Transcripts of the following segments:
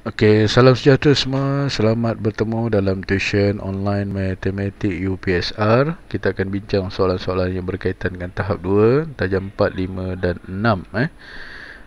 Okey, salam sejahtera semua. Selamat bertemu dalam tuition online matematik UPSR. Kita akan bincang soalan-soalan yang berkaitan dengan tahap 2, tajam 4, 5 dan 6 eh.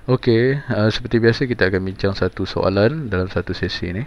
Okey, uh, seperti biasa kita akan bincang satu soalan dalam satu sesi ni.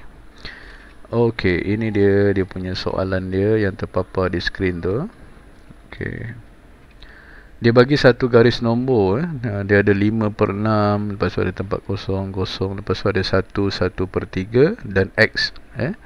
Okey, ini dia dia punya soalan dia yang terpapar di skrin tu. Okey dia bagi satu garis nombor eh. Ha, dia ada 5 per 6 lepas tu ada tempat kosong kosong lepas tu ada 1 1 per 3 dan X eh.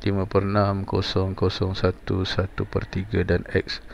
5 per 6 kosong kosong 1 1 per 3 dan X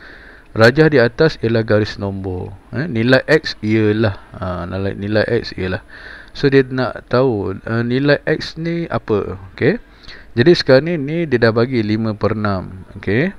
rajah di atas ialah garis nombor eh. nilai X ialah ha, nilai, nilai X ialah so dia nak tahu uh, nilai X ni apa okay. jadi sekarang ni, ni dia dah bagi 5 per 6 okay.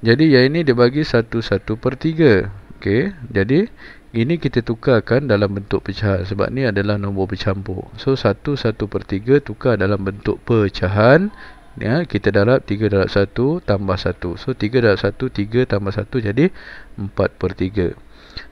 jadi yang ini dia bagi 1 1 per 3 Okey, jadi ini kita tukarkan dalam bentuk pecahan sebab ni adalah nombor bercampur. So 1 1 per 3 tukar dalam bentuk pecahan. Ya, kita darab 3 darab 1 tambah 1. So 3 darab 1 3 tambah 1 jadi 4 per 3.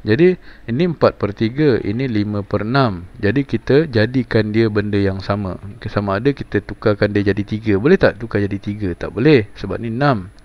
Jadi ini 4 per 3 Ini 5 per 6 Jadi kita jadikan dia benda yang sama Sama ada kita tukarkan dia jadi 3 Boleh tak tukar jadi 3? Tak boleh Sebab ni 6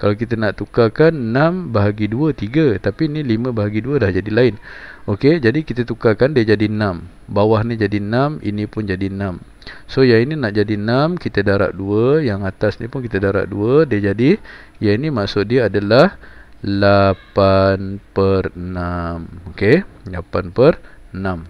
kalau kita nak tukarkan 6 bahagi 2 3 tapi ni 5 bahagi 2 dah jadi lain. Okey, jadi kita tukarkan dia jadi 6. Bawah ni jadi 6, ini pun jadi 6. So yang ini nak jadi 6, kita darab 2, yang atas ni pun kita darab 2, dia jadi yang ini maksud dia adalah 8 per 6. Okey, 8 per 6.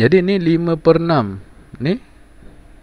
Jadi ni 5 per 6. Ni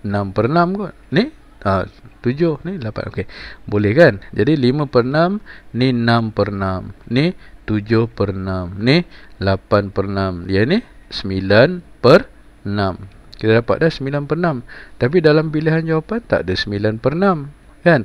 6 per 6 kot. Ni ha, 7 ni 8 okey. Boleh kan? Jadi 5 per 6 ni 6 per 6 ni 7 per 6 ni 8 per 6 dia ni 9 per 6 kita dapat dah 9 per 6 tapi dalam pilihan jawapan tak ada 9 per 6 kan?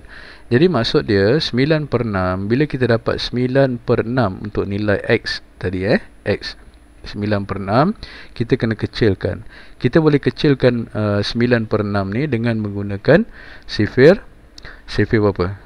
Jadi maksud dia 9 per 6 bila kita dapat 9 per 6 untuk nilai X tadi eh? X 9 per 6 kita kena kecilkan kita boleh kecilkan uh, 9 per 6 ni dengan menggunakan sifir sifir berapa?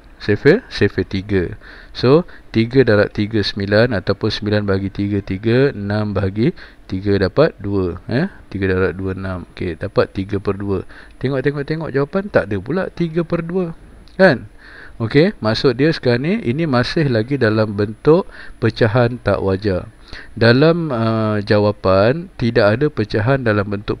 sifir? sifir 3 so 3 darab 3 9 ataupun 9 bagi 3 3 6 bagi 3 dapat 2 eh? 3 darab 2 6 ok dapat 3 per 2 tengok tengok tengok jawapan tak ada pula 3 per 2 kan Okey, maksud dia sekarang ni ini masih lagi dalam bentuk pecahan tak wajar. Dalam uh, jawapan tidak ada pecahan dalam bentuk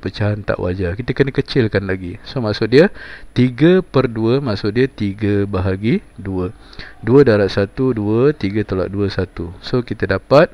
pecahan tak wajar. Kita kena kecilkan lagi. So maksud dia 3 per 2 maksud dia 3 bahagi 2. 2 darab 1 2 3 tolak 2 1. So kita dapat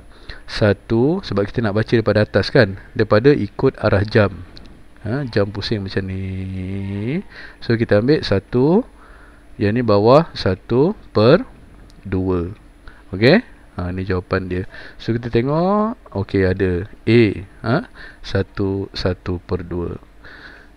1 sebab kita nak baca daripada atas kan daripada ikut arah jam. Ha, jam pusing macam ni. So kita ambil 1 yang ni bawah 1 per 2 Okey Ha, ni jawapan dia. So kita tengok. Okey ada A ha? 1 1 per 2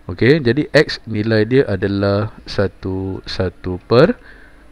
Okey Jadi X nilai dia adalah 1 1 per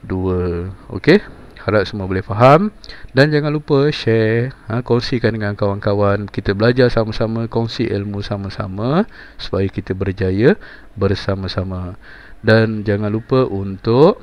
2 Okey Harap semua boleh faham. Dan jangan lupa share ha, Kongsikan dengan kawan-kawan. Kita belajar sama-sama Kongsi ilmu sama-sama Supaya kita berjaya Bersama-sama dan jangan lupa untuk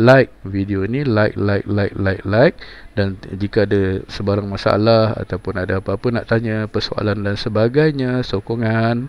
like video ni like like like like like dan jika ada sebarang masalah ataupun ada apa-apa nak tanya persoalan dan sebagainya sokongan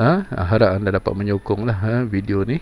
ha, harap anda dapat menyokonglah ha, video ni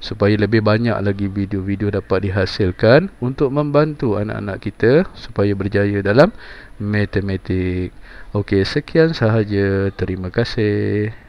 supaya lebih banyak lagi video-video dapat dihasilkan untuk membantu anak-anak kita supaya berjaya dalam matematik. Okey, sekian sahaja. Terima kasih.